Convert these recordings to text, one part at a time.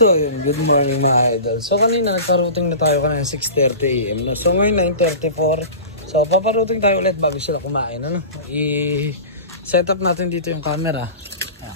So, yun, good morning mga idol. So, kanina nagpa-routing na tayo kanina 6.30 am. No? So, ngayon 9.34. So, paparouting tayo ulit bago sila kumain. Ano? I-set up natin dito yung camera.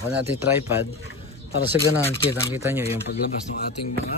Kung natin tripod. Para sa ganun, kitang-kita nyo yung paglabas ng ating mga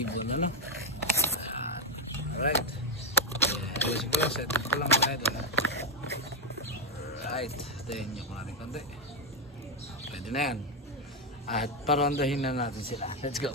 ibon. Ano? Alright. Yeah, siguro, set up ko lang mga idol. Ha? Alright. Then, yung natin konti. Pwede na yan. At parondahin na natin sila. Let's go.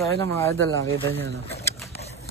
So ayun mga idol, nakita nyo no.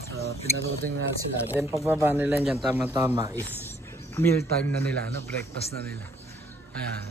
So pinaruting na sila. Then pagbaba nila dyan, tama-tama is meal time na nila, no? breakfast na nila. Ayan.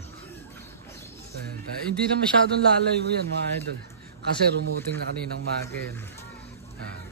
So, hindi na masyadong lalayo yan mga idol. Kasi rumuting na kaninang maga yan. Ayan.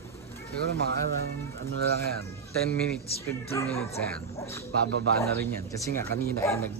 Siguro mga around, ano lang yan, 10 minutes, 15 minutes yan. Bababa na rin yan. Kasi nga kanina ay nag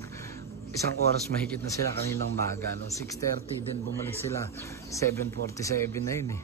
isang oras mahigit na sila kaninang maga. No? 6.30 din bumalik sila. 7.47 na yun eh.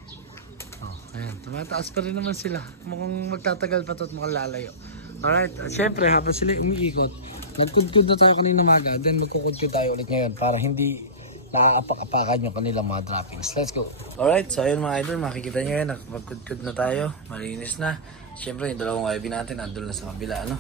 Oh, ayan. Tumataas pa rin naman sila. Mukhang magtatagal pa to at mukhang lalayo. Alright. At syempre, habang sila umiikot, nagkudkud na tayo kanina maga. Then magkukudkud tayo ulit ngayon para hindi naaapak-apakan yung kanilang mga droppings. Let's go. Alright. So ayun mga idol, makikita nyo yun. Magkudkud na tayo. Malinis na. Syempre, yung dalawang YB natin, andun na sa kabila. Ano?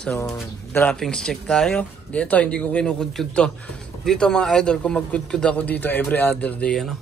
So, droppings check tayo. Dito, hindi ko kinukudkud to. Dito mga idol, kung magkudkud ako dito every other day, ano?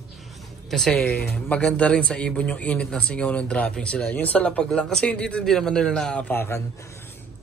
Kasi maganda rin sa ibon yung init ng singaw ng dropping sila. Yung sa lapag lang. Kasi yung dito hindi naman nila naaapakan.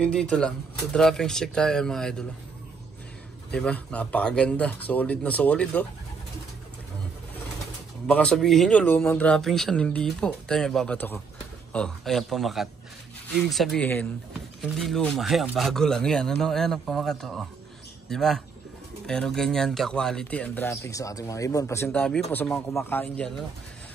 Yung dito lang. So, droppings check tayo mga idol. Diba? Napakaganda. Solid na solid, oh. Baka sabihin nyo, lumang dropping siya. Hindi po. Tayo may babato ko. Oh, ayan pamakat. Ibig sabihin, hindi luma. Ayan, bago lang yan. Ano? Ayan pamakat. Oh. Di ba? Pero ganyan ka-quality ang dropping sa ating mga ibon. Pasintabi po sa mga kumakain dyan. Ano?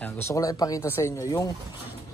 Ayan, gusto ko lang ipakita sa inyo yung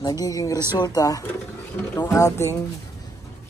nagiging resulta ng ating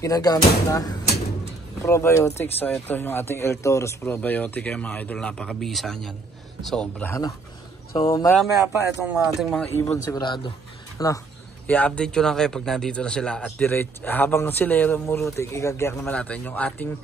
ginagamit na probiotics. So, ito yung ating L Taurus probiotic. Ay mga idol, napakabisa niyan. Sobra, ano? So, maya-maya pa itong ating mga ibon sigurado. Ano? I-update ko lang kayo pag nandito na sila at direct, habang sila yung murutik, igagyak naman natin yung ating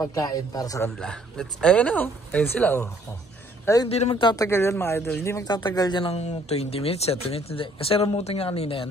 pagkain para sa kanila. Let's, ayun na oh. Ayun sila oh. oh. Ay, hindi na magtatagal yan mga idol. Hindi magtatagal yan ng 20 minutes, 30 minutes. Hindi. Kasi ramutin nga kanina yan.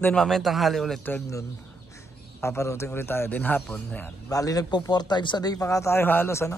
Then mamaya tanghali ulit, 12 noon. Paparuting ulit tayo. Then hapon. Yan. Bali nagpo 4 times a day pa ka tayo halos. Ano?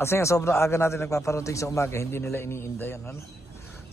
Kasi nga sobrang aga natin nagpaparuting sa umaga. Hindi nila iniinda yan. Ano?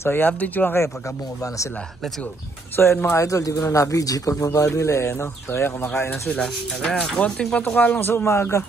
So, i-update ko lang kayo pagka bumaba na sila. Let's go. So, ayan mga idol, di ko na na-BG pag baba nila eh, no? So, ayan, kumakain na sila. Ayan, konting patuka lang sa umaga.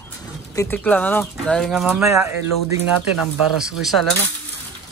Titik lang, ano? Dahil nga mamaya, eh, loading natin ang Baras Rizal, ano?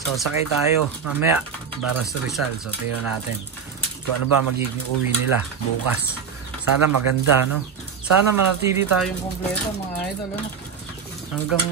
So, sakay tayo mamaya, Baras Rizal. So, tingnan natin kung ano ba magiging uwi nila bukas. Sana maganda, no? Sana manatili tayong kompleto, mga idol, ano? Hanggang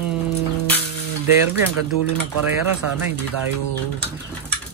derby, hanggang dulo ng karera, sana hindi tayo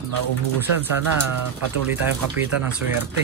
maubusan. Sana patuloy tayong kapitan ng swerte.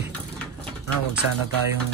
No, wag sana tayong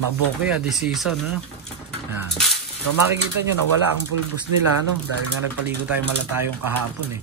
maboke ah, this season. No? Yan. So makikita nyo na wala ang pulbos nila no? dahil nga nagpaligo tayo malatayong kahapon eh.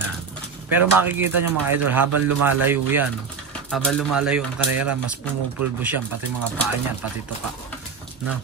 Yan. Pero makikita nyo mga idol habang lumalayo yan. No? Habang lumalayo ang karera mas pumupulbos yan pati mga paa niyan pati tuka. No?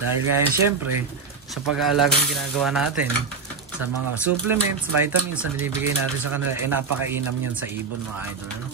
Dahil ngayon syempre sa pag-aalagang ginagawa natin sa mga supplements, vitamins na binibigay natin sa kanila, eh napakainam yan sa ibon mga idol. No?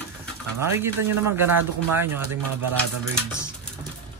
Ah, makikita nyo naman ganado kumain yung ating mga barata birds.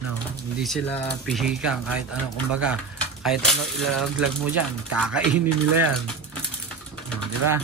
No, hindi sila pihikang kahit ano, kumbaga, kahit ano ilaglag mo dyan, kakainin nila yan. No, di ba?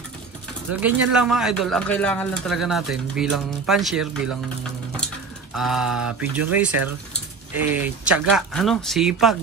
So, ganyan lang mga idol. Ang kailangan lang talaga natin bilang panshare, bilang ah pigeon racer, eh, tiyaga, ano, sipag.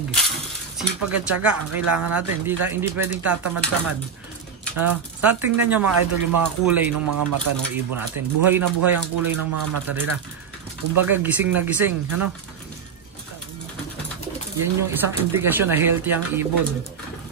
Sipag at tiyaga ang kailangan natin. Hindi, hindi pwedeng tatamad-tamad. Uh, sa tingnan nyo mga idol, yung mga kulay ng mga mata ng ibon natin. Buhay na buhay ang kulay ng mga mata nila. Kumbaga gising na gising, ano? yan yung isang indikasyon na healthy ang ibon.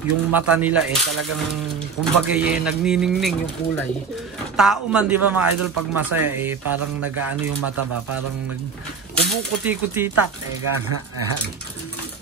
Yung mata nila eh talagang kumbaga eh, nagniningning yung kulay. Tao man di ba mga idol pag masaya eh parang nagaano yung mata ba parang nag kumukuti-kutitak eh gana.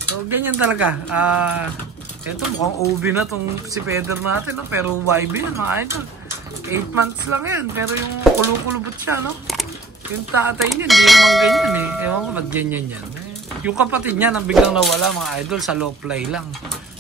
So ganyan talaga. Ah ito mukhang OB na tong si Peder natin no? pero YB yan mga idol. 8 months lang yan pero yung kulukulubot siya no. Yung tatay niya hindi naman ganyan eh. Ewan ko ba't ganyan yan. Eh, yung kapatid niya nang biglang nawala mga idol sa low play lang.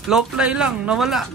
Low play lang, nawala.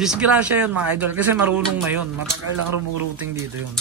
Disgrasya yun mga idol kasi marunong na yun. Matagal lang rumuruting dito yun.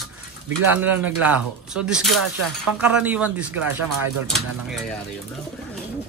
Bigla na lang naglaho. So disgrasya, pangkaraniwan disgrasya mga idol pag na nangyayari yun. No?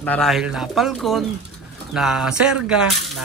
Marahil na palkon, na serga, na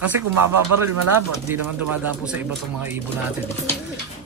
kasi kung mababaril malabo, hindi naman dumadapo sa iba tong mga ibon natin.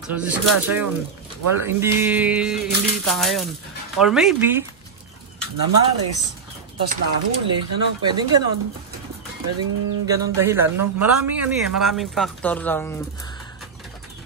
So disgrasya yun. Well, hindi hindi ta ngayon. Or maybe namares tapos nahuli, ano, pwedeng ganon. Pwedeng ganon dahilan, no? Maraming ano eh, maraming factor ng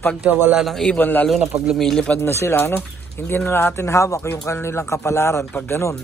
pagkawala ng ibon, lalo na pag lumilipad na sila, no? Hindi na natin hawak yung kanilang kapalaran pag ganon.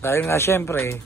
Dahil nga syempre,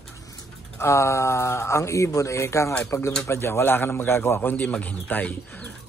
ah ang ibon, eh, ka nga, eh, pag lumipad dyan, wala ka na magagawa kundi maghintay.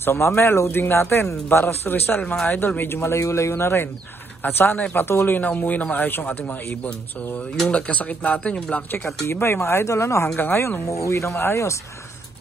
So mamaya loading natin, Baras Rizal mga idol, medyo malayo-layo na rin. At sana ay patuloy na umuwi na maayos yung ating mga ibon. So yung nagkasakit natin, yung black check, atibay mga idol, ano, hanggang ngayon umuwi na maayos.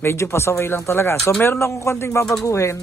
Medyo pasaway lang talaga. So meron akong konting babaguhin.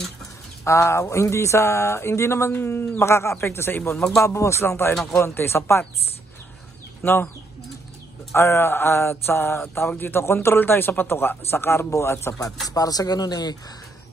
Ah, hindi sa hindi naman makakaapekto sa ibon. Magbabawas lang tayo ng konti sa pats. No? Ah, at sa tawag dito, control tayo sa patuka, sa carbo at sa pats. Para sa ganun eh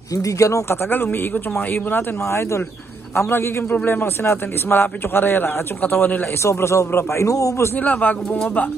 hindi ganun katagal umiikot yung mga ibon natin, mga idol. Ang nagiging problema kasi natin is malapit yung karera at yung katawan nila is sobra-sobra pa. Inuubos nila bago bumaba.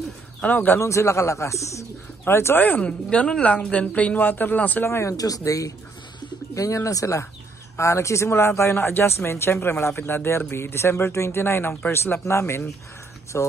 Ano, ganun sila kalakas. Alright, so ayun, ganun lang. Then plain water lang sila ngayon, Tuesday. Ganyan lang sila. Ah, nagsisimula na tayo ng adjustment. Siyempre, malapit na derby. December 29 ang first lap namin. So,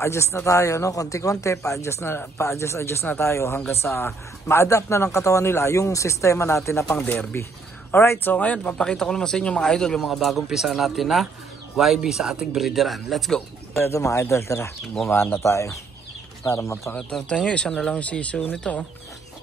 adjust na tayo, no? Konti-konti, pa-adjust na, pa-adjust, adjust na tayo hanggang sa ma-adapt na ng katawan nila yung sistema natin na pang derby. Alright, so ngayon, papakita ko naman sa inyo mga idol, yung mga bagong pisa natin na YB sa ating breederan. Let's go! Ito mga idol, tara, bumaan na tayo. Para mapakita. Ito nyo, isa na lang yung siso nito, oh.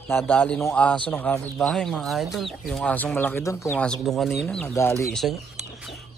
Nadali nung aso ng kapitbahay, mga idol. Yung asong malaki doon, pumasok doon kanina, nadali isa nyo.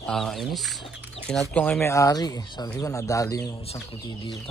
Ah, inis. Kinat ko ngay may-ari eh. Sabi ko, nadali yung isang kuti dito.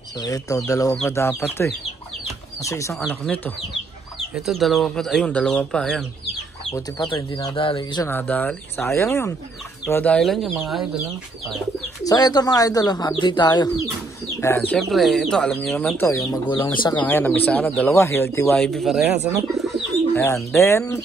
So, ito, dalawa pa dapat eh. Kasi isang anak nito. Ito, dalawa pa. Ayun, dalawa pa. Ayan. Buti pa to, hindi nadali. Isa nadali. Sayang yun. Rhode Island yung mga idol. Ano? Sayang. So, ito mga idol. Oh, update tayo. Ayan, syempre, ito, alam niyo naman to. Yung magulang ni Saka. Ayan, namisara. Dalawa. Healthy YB parehas. Ano? Ayan. Then,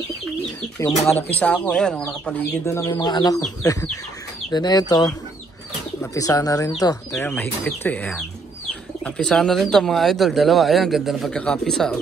yung mga napisa ko. Ayan, mga nakapaligid doon na may mga anak ko. Then ito, napisa na rin to. Kaya mahigpit to eh. Ayan. Napisa na rin to mga idol. Dalawa. Ayan, ganda ng pagkakapisa. Oh.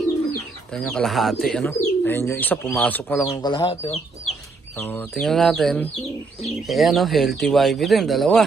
Tingnan yung kalahati. Ano? Ayan yung isa, pumasok ko lang yung kalahati. Oh. So, tingnan natin. Ayan oh, healthy YB din. Dalawa.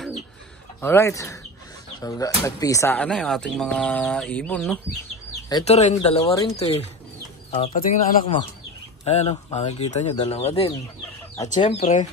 Alright. So, nagpisaan na yung ating mga ibon, no? Ito rin, dalawa rin to eh. Uh, patingin na anak mo. Ayan oh, makikita nyo, dalawa din. At syempre,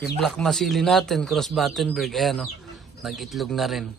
yung black masili natin, cross Battenberg, ayan o, nag-itlog na rin.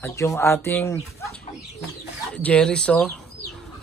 At yung ating Jeriso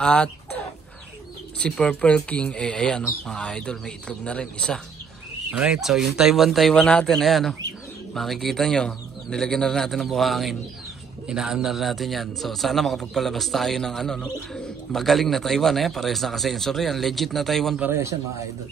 at si Purple King, eh, ayan o, mga idol, may itlog na rin, isa. Alright, so yung Taiwan-Taiwan natin, ayan o, makikita nyo, nilagyan na rin natin ng buhangin. Inaan natin yan. So, sana makapagpalabas tayo ng ano, no? Magaling na Taiwan, eh. Parehas na sensor yan. Legit na Taiwan parehas yan, mga idol.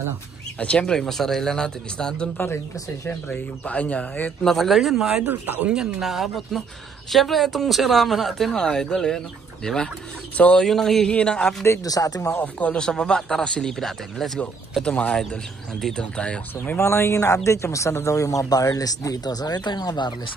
Ano? At syempre, yung masarela natin is nandun pa rin kasi syempre, yung paa niya, eh, matagal yan mga idol, taon yan, naabot, no? Syempre, itong sirama natin mga idol, eh, no? Di ba? So, yun ang hihinang update do sa ating mga off-color sa baba. Tara, silipin natin. Let's go. Ito mga idol, nandito na tayo. So, may mga nangihinang update, kamusta na daw yung mga barless dito. So, ito yung mga barless.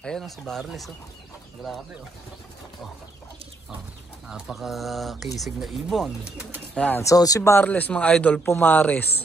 Ayan, si barless, oh. Grabe, oh. Napaka-kisig na ibon. Ayan. So, si Barles, mga idol, pumares.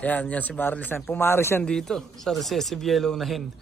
Ayan, yan si Barles. Pumares yan dito sa recessive yellow na hen.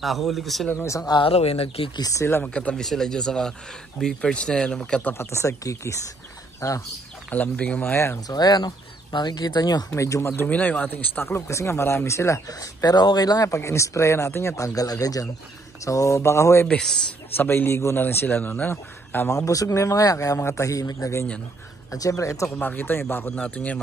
Nahuli ko sila nung isang araw eh. Nagkikiss sila. Magkatabi sila dyan sa big perch na yan. Magkatapat sa nagkikiss. Ah, alambing yung mga yan. So, ayan oh. Makikita nyo, medyo madumi na yung ating stock loop kasi nga marami sila. Pero okay lang yan, pag in-spray natin yan, tanggal agad yan. So, baka Huwebes, sabay ligo na rin sila noon. Ano? Ah, mga busog na yung mga yan, kaya mga tahimik na ganyan. At syempre, ito, kung makikita nyo, bakod natin ngayon,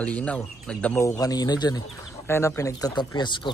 malinaw. Nagdamo ko kanina dyan eh. Kaya na, pinagtatapyas ko.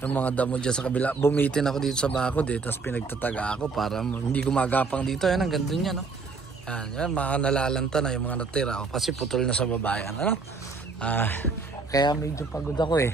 Yung mga damo dyan sa kabila. Bumitin ako dito sa bakod eh, tapos pinagtataga ako para hindi gumagapang dito. Yan, ang ganda niya, no? Yan, yan, mga nalalanta na yung mga natira. O, kasi putol na sa babayan, ano? Ah, kaya medyo pagod ako eh.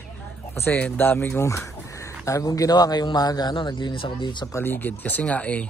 Kasi dami kong, dami kong ginawa ngayong maga, ano? Naglinis ako dito sa paligid. Kasi nga eh,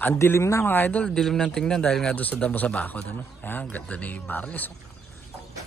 ang dilim na mga idol, dilim ng tingnan dahil nga doon sa damo sa bakod, ano? Yan, ganda ni Barles, oh.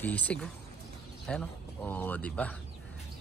Kisig, oh. Ayan, oh. Oh, di ba?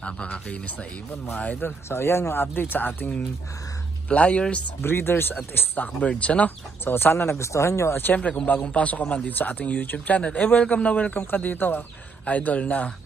Napakakinis na ibon, mga idol. So, ayan yung update sa ating flyers, breeders, at stock birds, ano? So, sana nagustuhan nyo. At syempre, kung bagong pasok ka man dito sa ating YouTube channel, eh, welcome na welcome ka dito, ah. idol na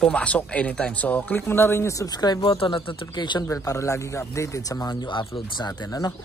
pumasok anytime. So, click mo na rin yung subscribe button at notification bell para lagi ka updated sa mga new uploads natin, ano?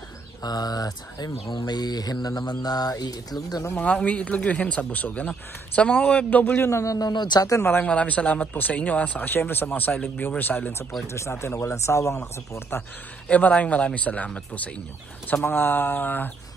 At ay mukhang may hen na naman na iitlog doon. No? Mga umiitlog yung hen sa busog. Ano? Sa mga OFW na nanonood sa atin, maraming maraming salamat po sa inyo. Ha? Saka syempre sa mga silent viewers, silent supporters natin na walang sawang nakasuporta. Eh maraming maraming salamat po sa inyo. Sa mga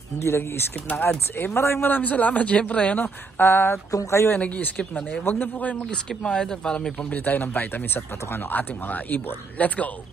hindi nag skip ng ads, eh maraming maraming salamat syempre. Ano? At kung kayo ay nag skip man, eh wag na po kayo mag-skip mga idol para may pambili tayo ng vitamins at patukan ng ating mga ibon. Let's go!